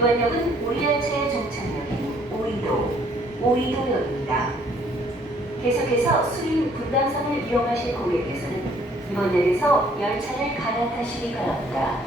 이번 역은 우리 열차의 종착역인 오이도, 오이도역입니다. 계속해서 수린 분당선을 이용하실 고객께서는 이번 역에서 열차를 갈아타시기 바랍니다.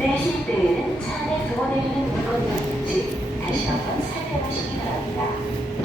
내실 때에는 차 안에 두고 내리는 물건이 있는지 다시 한번 살펴보시기 바랍니다.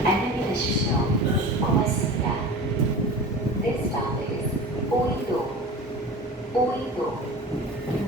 안녕히 가십시오. 고맙습니다. This stop is Oido. Oido.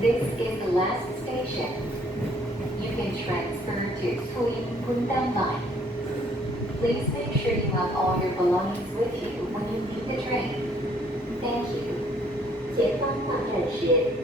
This is the last station. put. Please make sure you have all your belongings with you when you leave the train. Thank you. 前方到站时，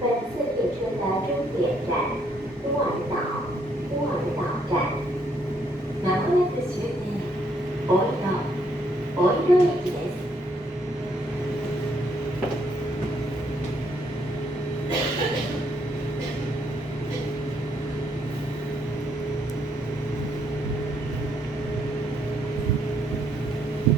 本次列车的终点站乌尔岛乌尔岛站。まもなく終点、おいの、おいの駅です。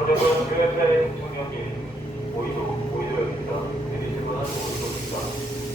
여러분 교회사의 청년이 보이도 보이도입니다. 내리실 만한 보이도입니다.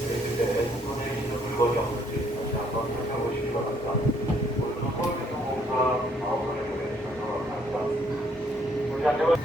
내리실 때 손에 있는 물건이 없는지 다시 한번 살펴보시기 바랍니다. 오늘도 서울교통공사 마음을 보내주셔서 감사합니다. 우리 안녕하